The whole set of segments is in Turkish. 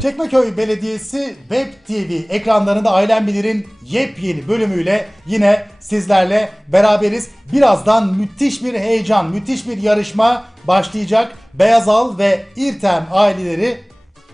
Çekmeköy Belediyesi Web TV ekranlarında Ailen Bilir'in yepyeni bölümüyle yine sizlerle beraberiz. Birazdan müthiş bir heyecan, müthiş bir yarışma başlayacak. Beyazal ve İrtem aileleri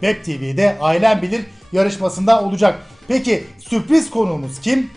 Web TV'de Ailen Bilir yarışmasında olacak. Peki sürpriz konuğumuz kim?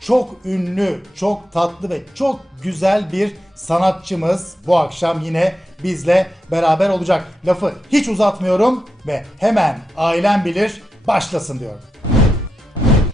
Çok ünlü, çok tatlı ve çok güzel bir sanatçımız bu akşam yine bizle beraber olacak. Lafı hiç uzatmıyorum ve hemen Ailem Bilir başlasın diyorum.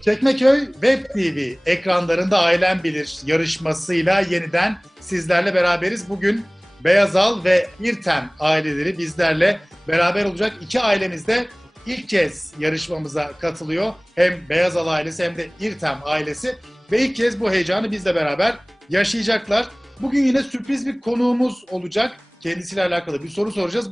Çekmeköy Web TV ekranlarında Ailem Bilir yarışmasıyla yeniden sizlerle beraberiz. Bugün Beyazal ve İrtem aileleri bizlerle beraber olacak. İki ailemiz de ilk kez yarışmamıza katılıyor. Hem Beyazal ailesi hem de İrtem ailesi ve ilk kez bu heyecanı bizle beraber yaşayacaklar. Bugün yine sürpriz bir konuğumuz olacak. Kendisiyle alakalı bir soru soracağız.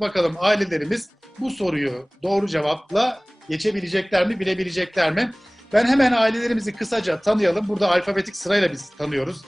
Bakalım ailelerimiz bu soruyu doğru cevapla geçebilecekler mi, bilebilecekler mi? Ben hemen ailelerimizi kısaca tanıyalım. Burada alfabetik sırayla biz tanıyoruz.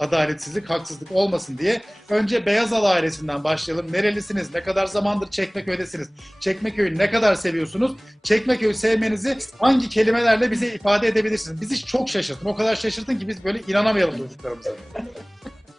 Adaletsizlik, haksızlık olmasın diye. Önce Beyazal ailesinden başlayalım. Nerelisiniz? Ne kadar zamandır Çekmeköy'desiniz? Çekmeköy'ü ne kadar seviyorsunuz? Çekmeköy'ü sevmenizi hangi kelimelerle bize ifade edebilirsiniz? Bizi çok şaşırtın. O kadar şaşırtın ki biz böyle inanamayalım çocuklarımıza.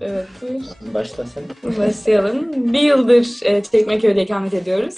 Evet, buyur. Başla sen. başlayalım. Bir yıldır e, Çekmeköy'de ikamet ediyoruz.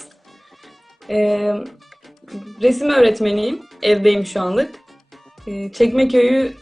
E, resim öğretmeniyim, evdeyim şu anlık. E, Çekmeköy'ü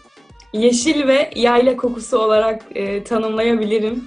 yeşil ve yayla kokusu olarak e, tanımlayabilirim.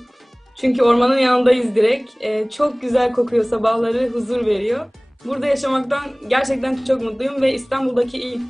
Çünkü ormanın yanındayız direkt. E, çok güzel kokuyor, sabahları huzur veriyor. Burada yaşamaktan gerçekten çok mutluyum ve İstanbul'daki ilk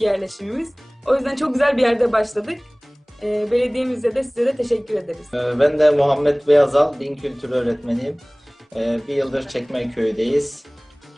yerleşimimiz. O yüzden çok güzel bir yerde başladık. E, belediyemize de size de teşekkür ederiz. Ee, Ben de Muhammed Beyazal, din kültürü öğretmeniyim. Ee, Bir yıldır Çekmeköy'deyiz.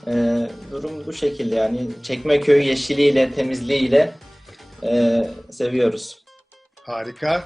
Ee, Durum bu şekilde yani Çekmeköy yeşiliyle, temizliğiyle e, seviyoruz. Harika.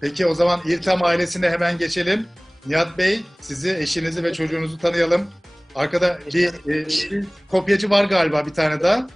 Peki o zaman İrtem ailesine hemen geçelim. Nihat Bey, sizi, eşinizi ve çocuğunuzu tanıyalım. Arkada bir, e, bir kopyacı var galiba bir tane daha.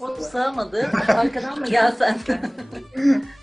O sığamadı. Arkadan mı gelsen?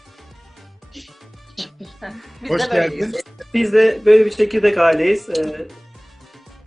Biz Hoş de böyleyiz. geldin. Biz de böyle bir çekirdek aileyiz. Ee,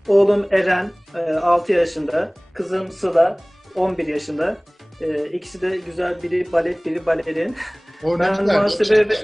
oğlum Eren e, 6 yaşında, kızım Sıla 11 yaşında. Ee, ikisi de güzel biri balet, biri balerin. O ne Ben güzel. muhasebe ve,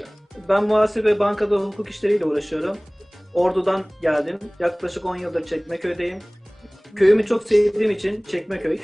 ben muhasebe bankada hukuk işleriyle uğraşıyorum. Ordu'dan geldim. Yaklaşık 10 yıldır Çekmeköy'deyim. Köyümü çok sevdiğim için Çekmeköy.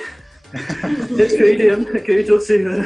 Hep köylüyüm. Köyü çok seviyorum.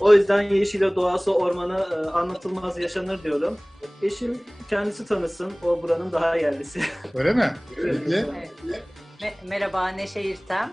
O yüzden yeşile, doğası, ormanı e, anlatılmaz yaşanır diyorum. Eşim kendisi tanısın. O buranın daha yerlisi. Öyle mi? Evet. Me- merhaba Neşe İrtem.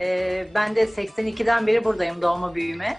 Ee, ben de 82'den beri buradayım doğma büyüme.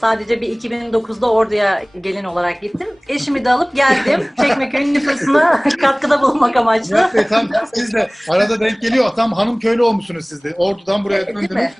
Sadece bir 2009'da Ordu'ya gelin olarak gittim. Eşimi de alıp geldim. Çekmeköy'ün nüfusuna katkıda bulunmak amaçlı. Bey tam siz de arada denk geliyor. Tam hanım köylü olmuşsunuz siz de. Ordu'dan buraya Değil döndünüz. mi?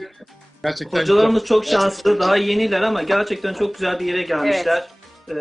Gerçekten. Hocalarımız çok şanslı. Daha yeniler ama gerçekten çok güzel bir yere gelmişler. Ee,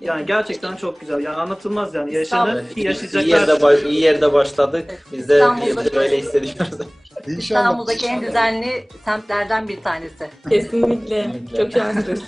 yani gerçekten çok güzel. Yani anlatılmaz yani. Yaşanır, Evet, iyi, yaşayacaklar. yerde, baş- iyi yerde başladık. Biz de, İstanbul'da- biz de öyle hissediyoruz. İnşallah. İstanbul'daki en düzenli semtlerden bir tanesi. Kesinlikle. Çok şanslıyız.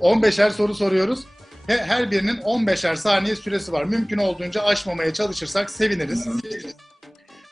15'er soru soruyoruz. He- Her birinin 15'er saniye süresi var. Mümkün olduğunca aşmamaya çalışırsak seviniriz.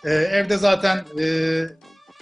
Ee, evde zaten e,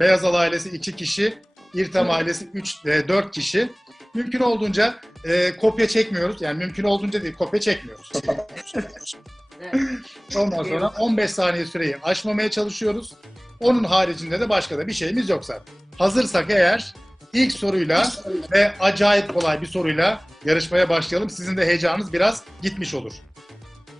Beyazal ailesi 2 kişi, İrtem ailesi 3 4 kişi. Mümkün olduğunca e, kopya çekmiyoruz. Yani mümkün olduğunca değil, kopya çekmiyoruz. Ondan sonra 15 saniye süreyi aşmamaya çalışıyoruz. Onun haricinde de başka da bir şeyimiz yok zaten. Hazırsak eğer ilk soruyla ve acayip kolay bir soruyla yarışmaya başlayalım. Sizin de heyecanınız biraz gitmiş olur.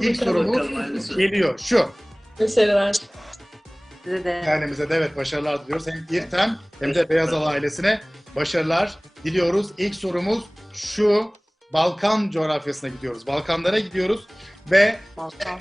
İlk sorumuz geliyor. Şu. Başarılar. Size de Kendimize de evet başarılar diliyoruz. Hem İrtem hem de Beyazal ailesine başarılar diliyoruz. İlk sorumuz şu. Balkan coğrafyasına gidiyoruz. Balkanlara gidiyoruz ve Balkan.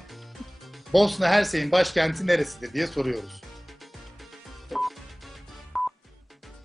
Bosna Hersey'in başkenti neresidir diye soruyoruz.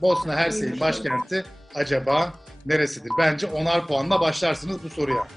Bosna Hersey'in başkenti acaba neresidir? Bence onar puanla başlarsınız bu soruya.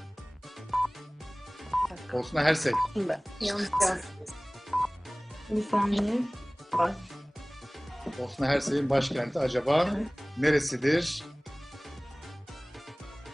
Bosna Hersey. Yanlış yazdım. Bir saniye. Bosna Hersey'in başkenti acaba neresidir?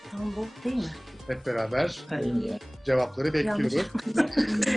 İstanbul değil mi? Hep beraber ya. cevapları bekliyoruz.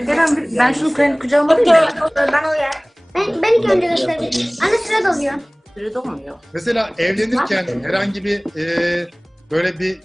Eren ben şunu kucağıma alayım mı? Ben oraya. Ben, ben ilk önce göstereyim. Anne sıra doluyor. Süre dolmuyor. Mesela evlenirken herhangi bir e, böyle bir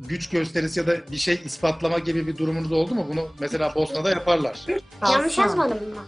güç gösterisi ya da bir şey ispatlama gibi bir durumunuz oldu mu? Bunu mesela Bosna'da yaparlar. Yanlış yazmadım mı?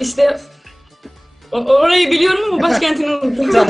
İşte o- orayı biliyorum ama başkentini unuttum.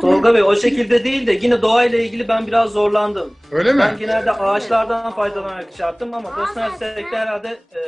Tolga Bey o şekilde değil de yine doğayla ilgili ben biraz zorlandım. Öyle mi? Ben genelde ağaçlardan faydalanarak şey yaptım ama Bosna Hersek'te herhalde e,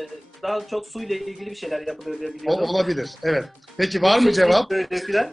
daha çok suyla ilgili bir şeyler yapılıyor diye O, biliyorum. olabilir. Evet. Peki var mı cevap? Böyle filan.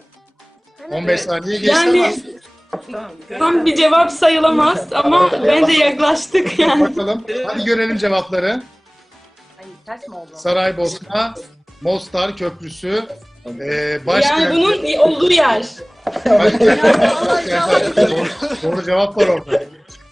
15 saniye geçti Yani Tamam. tam bir cevap sayılamaz ama bence yaklaştık ama yani. bakalım. Hadi görelim cevapları. Ters mi oldu? Saraybosna, Mostar Köprüsü, e, başkent. Yani bunun olduğu yer. Başkent- doğru, doğru cevap var orada.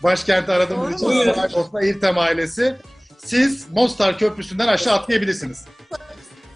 Başkenti aradığımız için. Saraybosna İrtem ailesi. Siz Mostar Köprüsü'nden aşağı atlayabilirsiniz.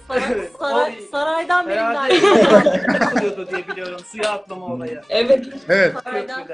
Saray, o- saraydan benim Herhalde de. yapılıyordu diye biliyorum. Suya atlama olayı. Evet Evet, Köprüden.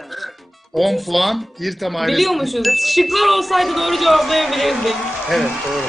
10 puan İrtem ailesi. biliyormuşuz. Şıklar olsaydı doğru cevaplayabilirdik. Evet, doğru.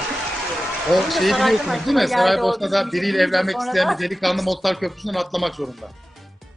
O şeyi biliyorsunuz değil mi? Saraybosna'da biriyle evlenmek sonra isteyen bir delikanlı Mostar Köprüsü'nden atlamak zorunda.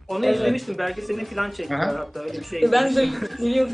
Onu Evet. izlemiştim. Belki senin filan çektiler Aha. hatta öyle bir şey. Ben de biliyordum.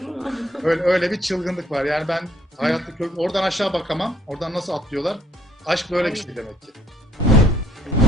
Öyle, öyle bir çılgınlık var. Yani ben hayatta kö- oradan aşağı bakamam. Oradan nasıl atlıyorlar? Aşk böyle bir şey demek ki.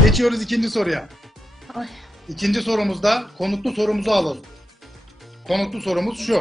Geçiyoruz ikinci soruya. Ay. İkinci sorumuzda konuklu sorumuzu alalım. Konuklu sorumuz şu.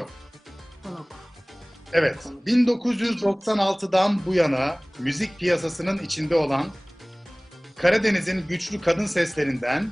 Konuk. Evet. 1996'dan bu yana müzik piyasasının içinde olan Karadeniz'in güçlü kadın seslerinden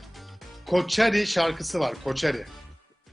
Koçari şarkısı var. Koçari.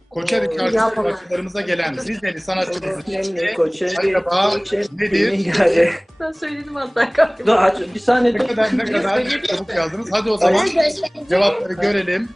Koçari Oo, şarkısı şarkılarımıza gelen Rizeli sanatçımızın ismi koçeri, acaba koçeri, nedir? yani. Ben söyledim hatta aç, bir saniye Ne kadar ne kadar çabuk yazdınız. Hadi o zaman cevapları görelim.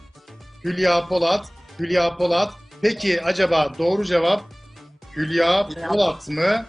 Hülya Polat, Hülya Polat. Peki acaba doğru cevap Hülya Polat mı?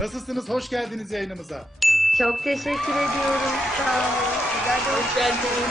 Nasılsınız? Hoş geldiniz yayınımıza. Çok teşekkür ediyorum. Sağ olun. Sizler de hoş, geldiniz.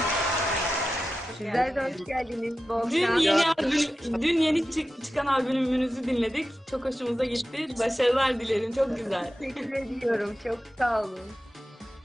sizler de hoş geldiniz. Bol Dün şans. yeni albüm, dün yeni çık- çıkan albümünüzü dinledik. Çok hoşumuza gitti. Başarılar dilerim. Çok güzel. Teşekkür ediyorum. Çok sağ olun.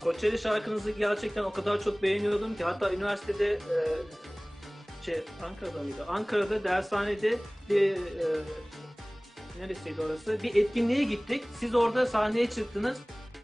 Koçeri şarkınızı gerçekten o kadar çok beğeniyordum ki hatta üniversitede e, şey Ankara'da mıydı? Ankara'da dershanede bir e, neresiydi orası? Bir etkinliğe gittik. Siz orada sahneye çıktınız.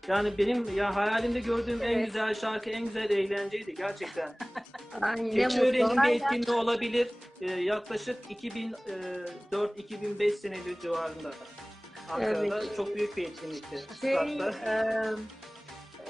Yani benim ya hayalimde gördüğüm en Evet. güzel şarkı, en güzel eğlenceydi gerçekten. Ay, ne Keçiören'in mutlu. bir etkinliği olabilir. Ee, yaklaşık 2004-2005 seneleri civarında. Ankara'da Evet. çok büyük bir etkinlikti. Şey, e,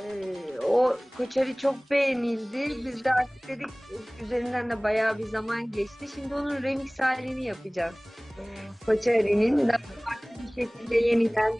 e, o Koçari çok beğenildi. Biz de artık dedik üzerinden de bayağı bir zaman geçti. Şimdi onun remix halini yapacağız. Koçari'nin daha farklı bir şekilde yeniden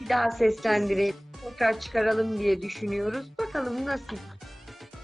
bir daha seslendirelim. Tekrar çıkaralım diye düşünüyoruz. Bakalım nasıl.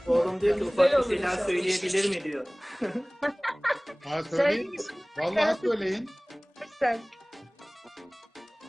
Oğlum diyor ki Güzel ufak bir şeyler söyleyebilir mi diyor. Ha, söyleyin. Vallahi söyleyin. Sen.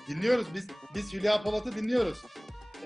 Dinliyoruz. Biz biz Hülya Polat'ı dinliyoruz.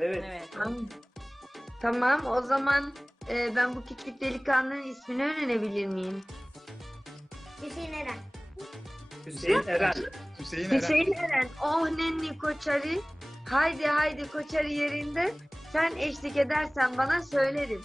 Evet. Evet. Tamam. Tamam o zaman e, ben bu küçük delikanlının ismini öğrenebilir miyim? Hüseyin Eren. Hüseyin Eren. Hüseyin Eren. Hüseyin Eren. Oh nenni koçarı. Haydi haydi koçarı yerinde. Sen eşlik edersen bana söylerim.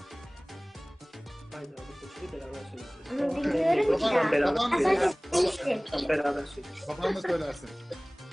Haydi abi koçeri beraber söyleyeceğiz. bilmiyorum ki ya. Beraber. Tamam, beraber söyleyeceğiz. baban mı söylersin?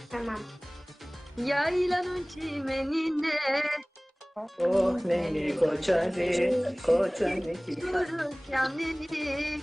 Tamam. Yaylanın çimenine Oh neni koçeri, koçeri. yürü kendini.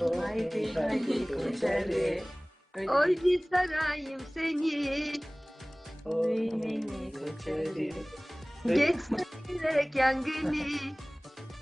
Oh neni haydi koçeri. Oy bir sarayım seni. Oh neni koçeri. Geçmeyerek yangını.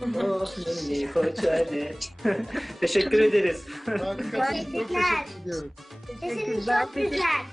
Oh neni koçeri. Teşekkür ederiz. Harikasınız. Çok teşekkür ediyorum. Sesiniz Ben çok güzel.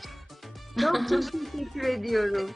Çok çok teşekkür ediyorum.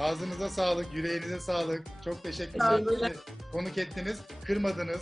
Ağzınıza sağlık, yüreğinize sağlık. Çok teşekkür ederim. Konuk ettiniz, kırmadınız.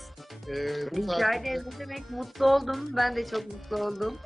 Ee, bu Rica saatte- ederim. Ne demek mutlu oldum. Ben de çok mutlu oldum.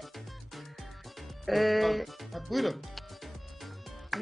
Ee, Ha, buyurun.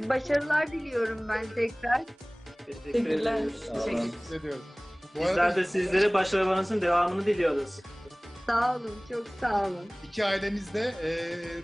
başarılar diliyorum ben tekrar. Teşekkür Teşekkürler. ederiz. Sağ olun. Teşekkür ediyoruz. Bu Bizler arada de sizlere başarılarınızın devamını diliyoruz. Sağ olun, çok sağ olun. iki ailemiz de e,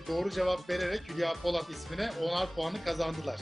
doğru cevap vererek Hülya Polat ismine 10'ar puanı kazandılar.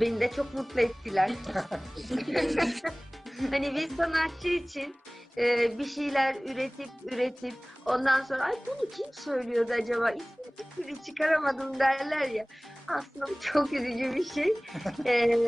Beni de çok mutlu ettiler. Hani bir sanatçı için e, bir şeyler üretip üretip ondan sonra ay bunu kim söylüyordu acaba ismini bir türlü çıkaramadım derler ya. Aslında bu çok üzücü bir şey. E,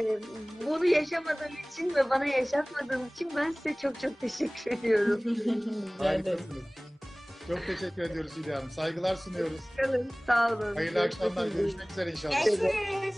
bunu yaşamadığım için ve bana yaşatmadığım için ben size çok çok teşekkür ediyorum. Harikasınız. Çok teşekkür ediyoruz Hanım. Saygılar sunuyoruz. Kalın, sağ olun. Hayırlı akşamlar. Görüşmek üzere inşallah. Görüşürüz.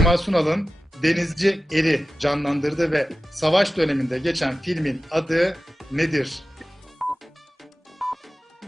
Kemal Sunal'ın Denizci Eri canlandırdığı ve savaş döneminde geçen filmin adı nedir?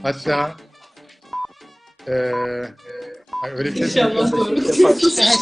Hatta eee ay öyle bir şey İnşallah doğru.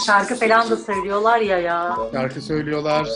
Şarkı falan da söylüyorlar ya ya. şarkı söylüyorlar.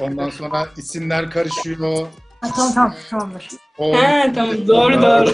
Ondan sonra isimler karışıyor. Ha, tamam tamam tamamdır. O, He tamam doğru doğru.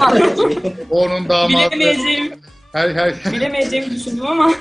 onun damadı. Bilemeyeceğim, Her, her, bilemeyeceğimi düşündüm ama.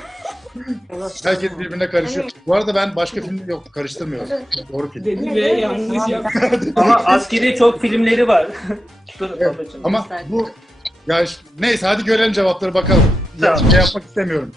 Herkes birbirine karışıyor. Bu arada ben başka film yok karıştırmıyorum. Doğru film. Dedi ve yanlış yaptı. Ama askeri çok filmleri var. Dur Evet, babacığım. Ama bu ya ş- neyse hadi görelim cevapları bakalım. Ya, Tamam. şey yapmak istemiyorum.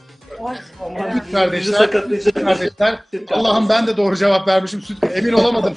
Süt kardeşler, sakatlayacak. Kardeşler, Süt Allah'ım ben de doğru cevap vermişim. Süt, emin olamadım.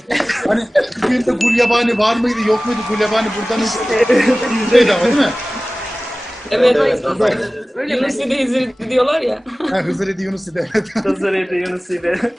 hani bir filmde Gulyabani var mıydı yok muydu? Gulyabani burada mıydı? Bizdeydi ama değil mi? Evet. Evet, Öyle mi? Yunus bir de izledi diyorlar ya. Ha, Hızır Edi Yunus. Hızır ile.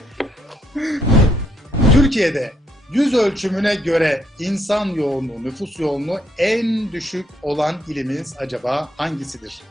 Türkiye'de yüz ölçümüne göre insan yoğunluğu, nüfus yoğunluğu en düşük olan ilimiz acaba hangisidir?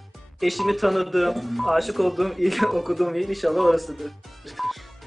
Eşimi tanıdığım, aşık olduğum il, okuduğum il inşallah orasıdır.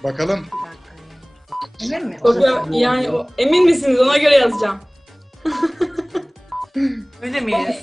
Bakalım. Emin mi? O, yani o, emin misiniz? Ona göre yazacağım. Öyle miyiz?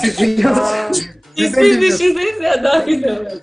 Siz bilmiyorsunuz. düşünseniz ya daha güzel.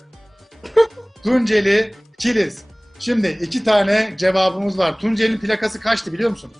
Tunceli, Kilis. Şimdi iki tane cevabımız var. Tunceli'nin plakası kaçtı biliyor musunuz?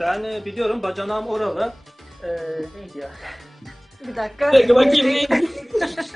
Ben e, biliyorum bacanağım oralı. Ee, neydi ya? Bir dakika. Bir dakika bakayım neydi?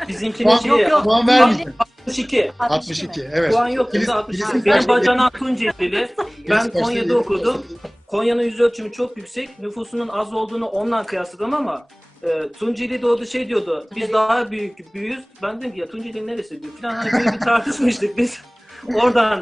Bizimkinin Puan, şeyi yok. puan vermeyeceğim. 62. 62 evet. Puan yok. Bizde 62. Kilis'in Benim bacanağım Tuncelili. Ben? Konya'da okudum. Konya'nın yüz ölçümü çok yüksek. Nüfusunun az olduğunu ondan kıyasladım ama e, Tunceli'de o da şey diyordu. Biz daha büyük büyüyüz. Ben dedim ki ya Tunceli neresi büyük falan hani böyle bir tartışmıştık biz. Oradan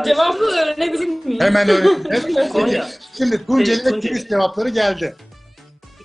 e. Cevabı öğrenebilir miyim? Hemen öğreneceğiz. Konya. Şimdi Tunceli ve Tunceli. Kilis cevapları geldi.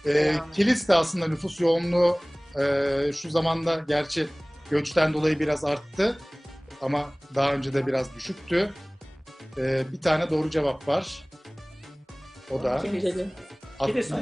Ee, Kilis de aslında nüfus yoğunluğu e, şu zamanda gerçi göçten dolayı biraz arttı. Ama daha önce de biraz düşüktü. Ee, bir tane doğru cevap var. O da Tunceli. Olsun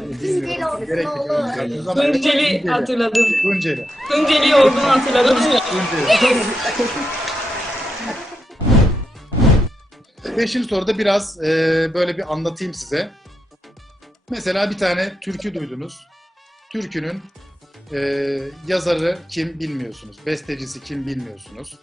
hatırladım. Tunceli. Tunceli olduğunu hatırladım. Tunceli. Beşinci soruda biraz e, böyle bir anlatayım size. Mesela bir tane türkü duydunuz. Türkünün e, yazarı kim bilmiyorsunuz. Bestecisi kim bilmiyorsunuz.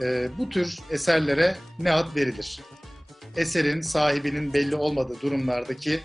E, bu tür eserlere ne ad verilir? Eserin sahibinin belli olmadığı durumlardaki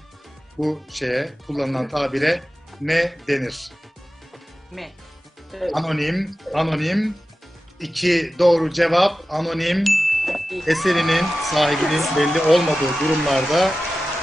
bu şeye kullanılan tabire ne denir? Mi? Anonim, anonim. İki doğru cevap. Anonim eserinin sahibinin belli olmadığı durumlarda.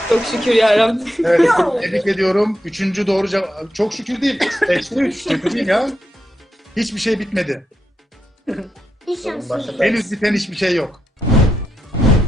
Çok şükür yarabbim. Evet, tebrik ediyorum. Üçüncü doğru cevap. Çok şükür değil. Beşte üç. Kötü değil ya. Hiçbir şey bitmedi. Hiç şansım. Henüz biten hiçbir şey yok.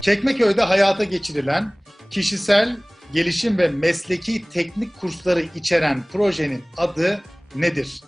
Çekmeköy'de hayata geçirilen kişisel gelişim ve mesleki teknik kursları içeren projenin adı nedir?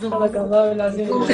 Salak Allah lazım.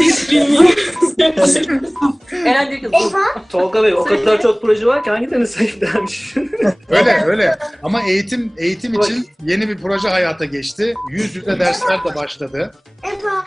Hiç bilmiyorum. Ki Efa. Tolga Bey o kadar çok proje var ki hangilerini sayıp dermiş. Öyle öyle. Ama eğitim eğitim için yeni bir proje hayata geçti. Yüz yüze dersler de başladı. Efa.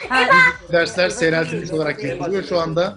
Dersler seyreltilmiş olarak yapılıyor şu anda.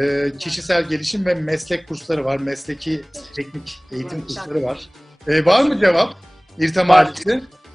Ee, kişisel gelişim ve meslek kursları var. Mesleki teknik eğitim kursları var. Ee, var mı cevap? İrtem Var.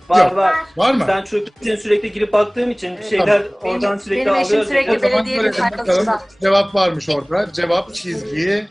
Var Yok. var. Var mı? Ben çocuk için sürekli girip baktığım için bir şeyler oradan sürekli benim eşim alıyorum. sürekli O zaman belediyenin böyle bakalım. sayfasında. Cevap varmış orada. Cevap çizgi,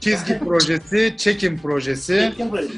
çizgi projesi, çekim projesi, Kim projesi?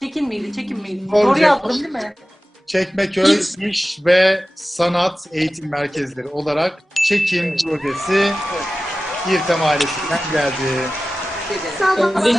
Çekin miydi? Çekin miydi? Doğru Doğru cevap. yazdım değil mi? Çekmeköy İş ve Sanat Eğitim Merkezleri olarak çekim projesi İrtem ailesinden geldi. Sağ olun.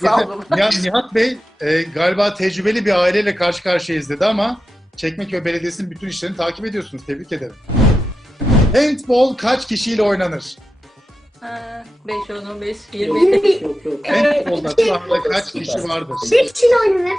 Sağ olun. Ya Nihat Bey e, galiba tecrübeli bir aileyle karşı karşıyayız dedi ama Çekmeköy Belediyesi'nin bütün işlerini takip ediyorsunuz. Tebrik ederim. Handball kaç kişiyle oynanır? Ha, 5, 10, 15, 20 20. Yok yok. Handbolda şu anda kaç kişi vardır? bir kişiyle oynanır.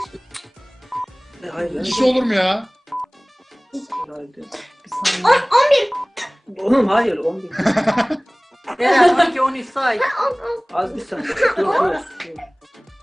E, Hayır. Kişi olur mu ya? Hayır. Bir saniye. Oğlum hayır 11. Eren 12, 13 say. Az bir saniye. Dur dur.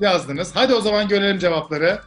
Yazdınız. Hadi o zaman görelim cevapları.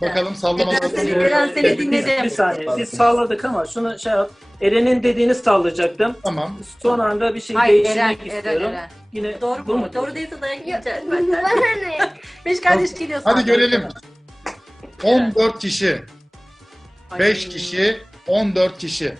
Bakalım sallamalar. Eren seni Bir, dinledim. bir saniye. Biz salladık ama şunu şey yap. Eren'in dediğini sallayacaktım. Tamam. Son anda bir şey Hayır Eren, değiştirmek Eren, istiyorum. Eren. Yine Doğru bu mu? Doğru değilse dayak yiyeceğiz. benden. Bana ne? Beş kardeş geliyor Hadi sana. görelim. 14 kişi, Ay. 5 kişi, 14 kişi.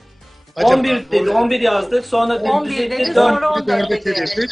Acaba 11 dedi. 11 yazdık. Sonra 11 dedi, düzeltti, sonra dört- 14 14'e dedi. çevirdik.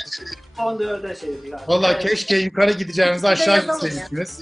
14'e çevirdik. Valla keşke yukarı gideceğinizi aşağı yazalım ya. gitseydiniz.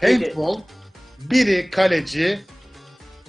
Peki. Handball, biri kaleci,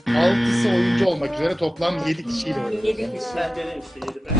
6'sı oyuncu olmak üzere toplam 7 kişiyle oynuyor. 7 kişi. Ben dedim işte yedi ben.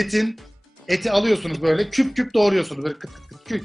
Etin, eti alıyorsunuz böyle küp küp doğruyorsunuz böyle kıt kıt kıt küp.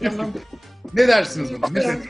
küp, küp. Ne dersiniz buna? Ne dersiniz?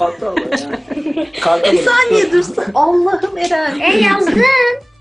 Olur yani. Karga burun. Saniye dursun. Allah'ım Eren. E yazdım.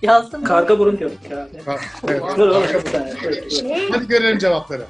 Yazdım. mı? Karga burun diyorduk herhalde. Ha, evet. Dur oğlum bir saniye. Dur, dur. Ne? Hadi görelim cevapları.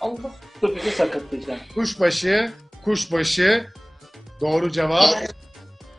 Allah. Dur bizi sakatlayacağım. Kuşbaşı, kuşbaşı. Doğru cevap.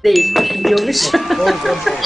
Değil. Biliyormuş. Doğru, doğru, doğru.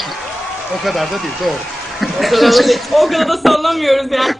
O kadar da değil, doğru. O kadar da sallamıyoruz yani.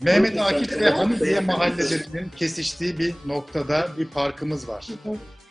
Mehmet Akif ve Hamidiye mahallelerinin kesiştiği bir noktada bir parkımız var.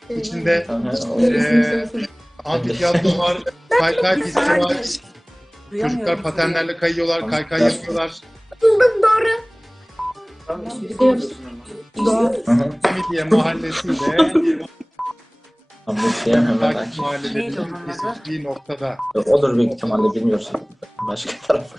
İçinde eee amfiteyatro var, kaykay pisti var, çocuklar patenlerle kayıyorlar, kaykay yapıyorlar. Buldum doğru. Ama. Hamidiye hemen Akif aç. Neydi mahallelerinin onun adı? kesiştiği noktada. Odur büyük ihtimalle bilmiyorsun. Başka tarafı.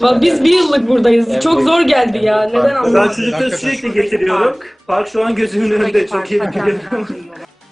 Bak biz bir yıllık buradayız. Çok zor geldi ya. Neden Ben anlamadım? çocukları sürekli getiriyorum. Park şu an gözümün önünde çok iyi biliyorum.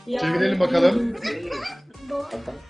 Çevirelim bakalım.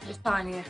Bir saniye.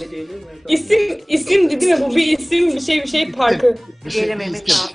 Ne diyelim? İsim, isim değil mi? Bu bir isim, bir şey, bir şey parkı. Bir şey bir isim. abi.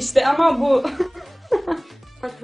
İşte ama bu...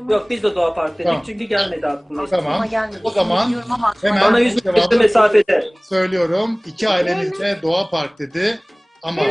Yok biz de Doğa Park dedik Tamam. çünkü gelmedi aklıma. Tamam. Gelmedi. O zaman ama hemen- Bana 100 metre Cevabı- mesafede. Söylüyorum. İki ailemiz de Doğa Park dedi. Ama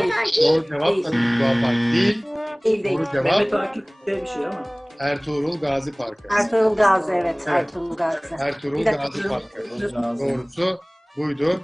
doğru cevap tabii ki Doğa Park değil. değil değil. Doğru cevap Mehmet Akif diye bir şey ama. Ertuğrul Gazi Parkı. Ertuğrul Gazi evet. Evet. Ertuğrul Gazi. Ertuğrul Gazi. Parkı. Doğrusu buydu.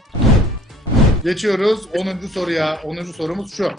Geçiyoruz 10. soruya. 10. sorumuz şu.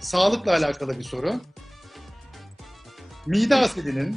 Sağlıkla alakalı bir soru. Mide asidinin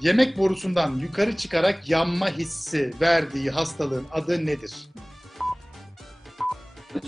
yemek borusundan yukarı çıkarak yanma hissi verdiği hastalığın adı nedir?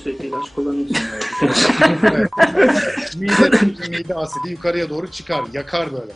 Sürekli ilaç kullanıyorsun. Evet. mide, mide asidi yukarıya doğru çıkar, yakar böyle.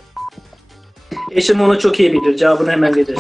Eşim onu çok iyi bilir. Cevabını hemen verir.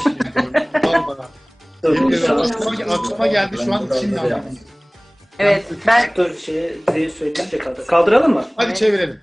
Dur, dur, ol. aklıma, aklıma geldi şu an anladım. Evet ben Dur şeye diye söyleyince kaldır. Kaldıralım mı? Hadi Evet. çevirelim.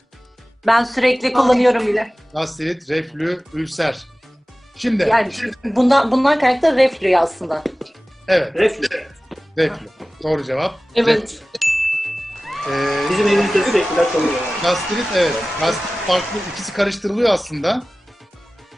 ben sürekli kullanıyorum bile. Gastrit, reflü, ülser. Şimdi, Yani bundan bundan kaynaklı reflü aslında. evet, Reflü. reflü. Doğru cevap. Evet. Ee, Bizim evimizde sürekli ilaç oluyor. gastrit, evet. Gastrit farklı, ikisi karıştırılıyor aslında.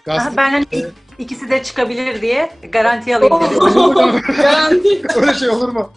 Gastrit, ben hani ik- ikisi de çıkabilir diye garanti alayım dedim. Garanti. öyle şey olur mu?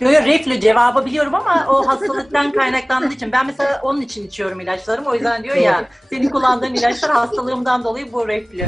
Yo, yo, reflü cevabı biliyorum ama o hastalıktan kaynaklandığı için. Ben mesela onun için içiyorum ilaçlarımı. O yüzden diyor ya senin kullandığın ilaçlar hastalığımdan dolayı bu reflü.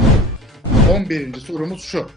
11. sorumuz şu.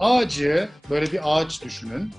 Ağacı, böyle bir ağaç düşünün.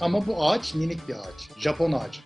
Ama bu ağaç minik bir ağaç. Japon ağacı.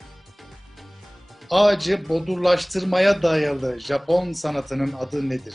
Ağacı bodurlaştırmaya dayalı Japon sanatının adı nedir?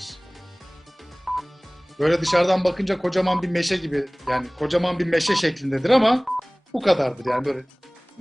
Böyle dışarıdan bakınca kocaman bir meşe gibi, yani kocaman bir meşe şeklindedir ama bu kadardır yani böyle.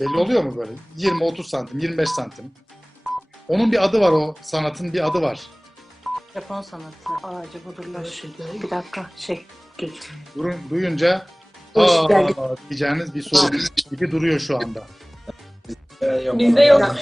Belli oluyor mu böyle? 20-30 santim, 25 santim. Onun bir adı var o sanatın bir adı var. Japon sanatı. Ağacı budurlaş. Bir dakika şey. Durun, duyunca aa diyeceğiniz bir soru gibi duruyor şu anda. Yok. Bizde yok.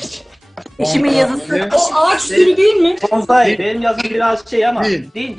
İşimin yazısı. O ağaç türü değil mi? Bonsai. Benim yazım biraz şey ama. Değil. Değil. mi?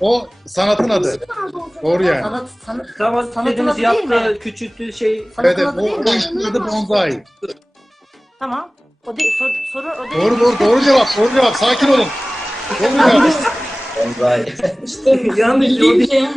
O sanatın adı. Doğru yani. Sanat, sanat, Tamam Sanatın dediğimiz adı değil mi? yaptığı küçülttüğü şey. Evet, sanatın evet adı o, değil o mi? işin adı bonsai. Tamam. O değil, soru, soru o değil. Doğru doğru doğru cevap. Doğru cevap. Sakin olun. Doğru cevap. Bonsai. İşte Yanlış bildiğim o bir şey. Yok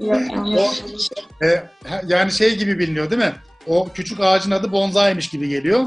O, yanlış. e, ha- yani şey gibi biliniyor değil mi? O küçük ağacın adı bonsai'miş gibi geliyor.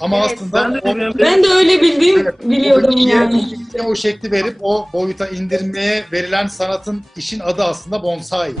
Ama Evet, aslında Ben de o-. Ben de öyle bildiğim Evet, biliyordum o yani. o şekli verip o boyuta indirmeye verilen sanatın işin adı aslında bonsai.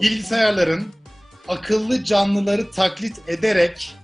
Bilgisayarların akıllı canlıları taklit ederek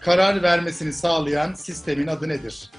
karar vermesini sağlayan sistemin adı nedir?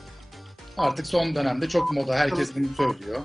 Artık son dönemde çok moda. Herkes bunu söylüyor.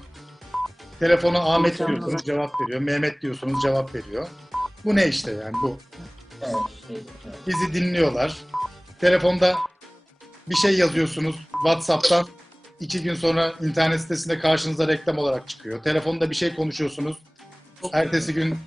Telefona Ahmet diyorsunuz cevap veriyor. Mehmet diyorsunuz cevap veriyor. Bu ne işte yani bu. Evet, şey. Bizi dinliyorlar. Telefonda bir şey yazıyorsunuz WhatsApp'tan. iki gün sonra internet sitesinde karşınıza reklam olarak çıkıyor. Telefonda bir şey konuşuyorsunuz. Ertesi gün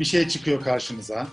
bir şey çıkıyor karşınıza.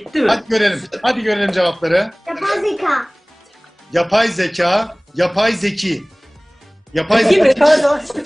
Bitti mi? Hadi görelim. Hadi görelim cevapları. Yapay zeka. Yapay zeka, yapay zeki. Yapay Değil mi? zeki.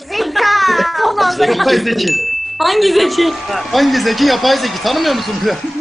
Zeka. Yapay zeki. Hangi zeki? Hangi zeki? Yapay zeki. Tanımıyor musun?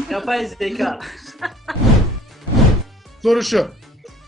Yapay zeka. Soru şu.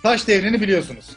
Taş devrini biliyorsunuz.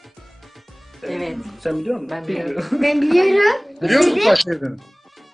Evet. Sen biliyor musun? Ben biliyorum. Ben biliyorum. Biliyor musun taş devrini?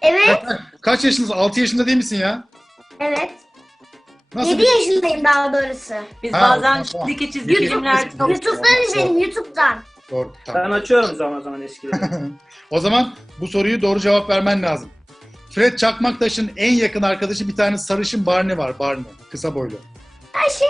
Evet. Kaç yaşındasın? 6 yaşında değil misin ya? Evet. Nasıl 7 yaşındayım daha doğrusu. Biz Ha, bazen tamam. çizgi çizgi filmler YouTube'dan izledim YouTube'dan. Doğru. Tamam. Ben açıyorum zaman zaman eskileri. O zaman bu soruyu doğru cevap vermen lazım. Fred Çakmaktaş'ın en yakın arkadaşı bir tane sarışın Barney var. Barney. Kısa boylu. Her şey.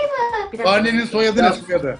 Bir dakika. Barney'nin soyadı ne soyadı?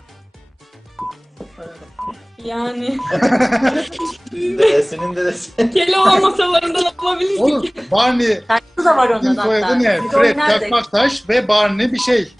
Yani Dedesinin dedesi. Keloğlan masalarından alabilirdik. Oğlum Barney'in Şarkısı da var onun hatta. soyadı ne? Biz Fred oynardık. Çakmaktaş ve Barney bir şey.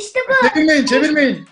İşte bu Çevirmeyin çevirmeyin.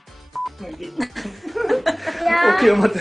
ya. Okuyamadım.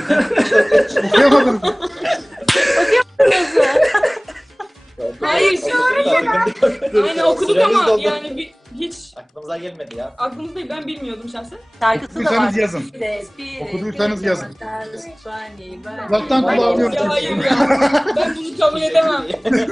Okuyamadınız. Hayır, Aynen okuduk ama yani bir, Aklımıza gelmedi ya. aklımızda değil, ben bilmiyordum şahsen. Şarkısı da var. Okuduysanız yazın. Okuduysanız yazın. Uzaktan Hayır, kulağım ya, hayır ya. Ben bunu kabul edemem.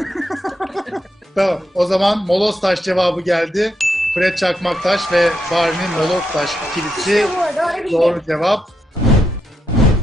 Tamam. O zaman Molostaş cevabı geldi. Fred Çakmaktaş ve Barney Molostaş ikilisi İşte bu. Doğru bildim. doğru cevap.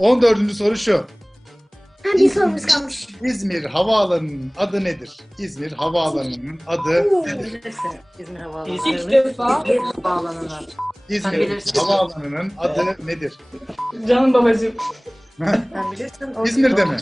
14. soru şu. Ha, bir sorumuz kalmış. İzmir Havaalanı'nın adı nedir? İzmir Havaalanı'nın adı nedir? Bilirsin İzmir Havaalanı. İzmir. İlk defa İzmir Havaalanı'nın. İzmir bilirsin. Havaalanı'nın adı nedir? canım babacığım. Sen bilirsin. o- İzmir'de mi?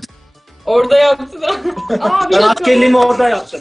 Orada yaptı da. Aa bir Ben dakika. askerliğimi orada yaptım.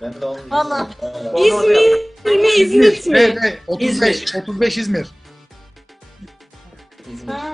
Ben de onu Valla. İzmir mi İzmit mi? Evet, evet. 35, İzmir. 35 İzmir.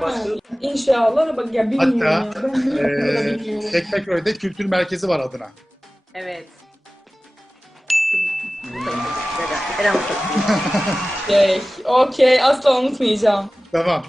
Ha, İnşallah bak ya bilmiyorum Hatta, ya. Ben bilmiyorum. Tekmeköy'de kültür merkezi var adına. Evet. Eren Okey, okey asla unutmayacağım. Tamam.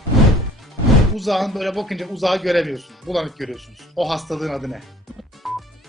Uzağın böyle bakınca uzağı göremiyorsun. Bulanık görüyorsunuz. O hastalığın adı ne?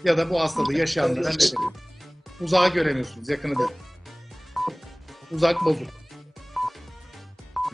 Ya da bu hastalığı yaşayanlara ne denir? Uzağı göremiyorsunuz, yakını değil. Uzak bozuk.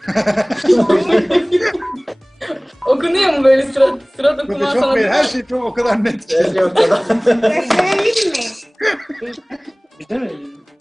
Okunuyor mu böyle sıra sıra Yok, dokuma çok. Her şey çok o kadar net ki. Belli o kadar. Gösterelim mi?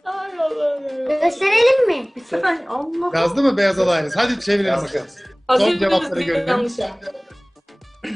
Ay Allah'ım ya. Gösterelim mi? sefer Allah. Yazdı mı Beyaz Alayınız? Hadi çevirelim bakalım. Hazır cevapları görelim. Yanlış.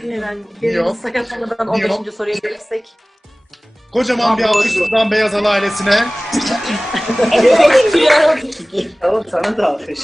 Eren Yok. yerimiz sakatlamadan 15. Yok. soruya gelirsek. Kocaman bir alkış buradan Beyaz Ala ailesine. Tamam sana da alkış.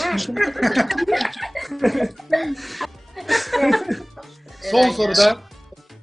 Son soruda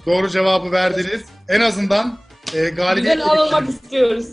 doğru cevabı verdiniz. En azından e, galibiyet... Güzel alınmak istiyoruz.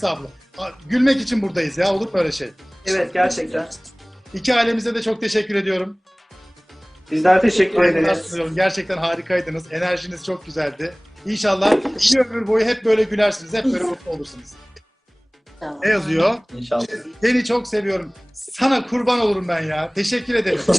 Sağ ol. Aa, Gülmek için buradayız ya. Olur mu öyle şey? Evet gerçekten. İki ailemize de çok teşekkür ediyorum. Bizler teşekkür ederiz. Gerçekten harikaydınız. Enerjiniz çok güzeldi. İnşallah bir ömür boyu hep böyle gülersiniz. Hep böyle mutlu olursunuz. Tamam. Ne yazıyor? İnşallah. Seni çok seviyorum. Sana kurban olurum ben ya. Teşekkür ederim.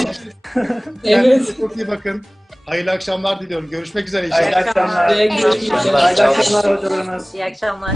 Evet. Çok iyi bakın. Hayırlı akşamlar diliyorum. Görüşmek üzere inşallah. Hayırlı akşamlar. Hayırlı akşamlar hocalarımız. İyi akşamlar.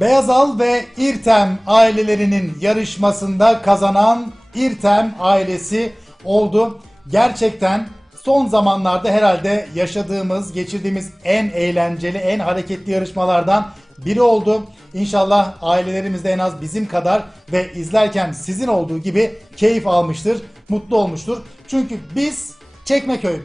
Beyazal ve İrtem ailelerinin yarışmasında kazanan İrtem ailesi oldu. Gerçekten son zamanlarda herhalde yaşadığımız, geçirdiğimiz en eğlenceli, en hareketli yarışmalardan biri oldu. İnşallah ailelerimiz de en az bizim kadar ve izlerken sizin olduğu gibi keyif almıştır, mutlu olmuştur. Çünkü biz Çekmeköy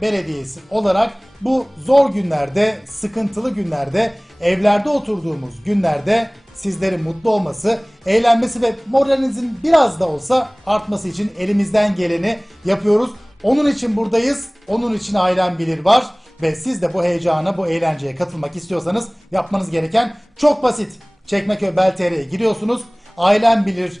Belediyesi olarak bu zor günlerde, sıkıntılı günlerde, evlerde oturduğumuz günlerde sizlerin mutlu olması, eğlenmesi ve moralinizin biraz da olsa artması için elimizden geleni yapıyoruz. Onun için buradayız. Onun için Ailem Bilir var. Ve siz de bu heyecana, bu eğlenceye katılmak istiyorsanız yapmanız gereken çok basit. Çekmeköy Bel TR'ye giriyorsunuz. Ailem Bilir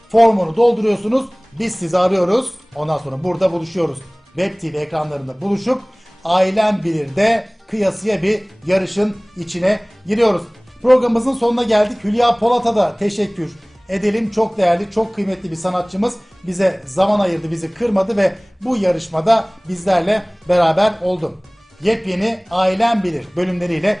formunu dolduruyorsunuz. Biz sizi arıyoruz. Ondan sonra burada buluşuyoruz. Web TV ekranlarında buluşup Ailem Bilir'de kıyasıya bir yarışın içine giriyoruz. Programımızın sonuna geldik. Hülya Polat'a da teşekkür edelim. Çok değerli, çok kıymetli bir sanatçımız. Bize zaman ayırdı, bizi kırmadı ve bu yarışmada bizlerle beraber oldu. Yepyeni Ailem Bilir bölümleriyle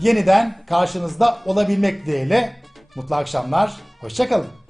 yeniden karşınızda olabilmek dileğiyle. Mutlu akşamlar, hoşçakalın.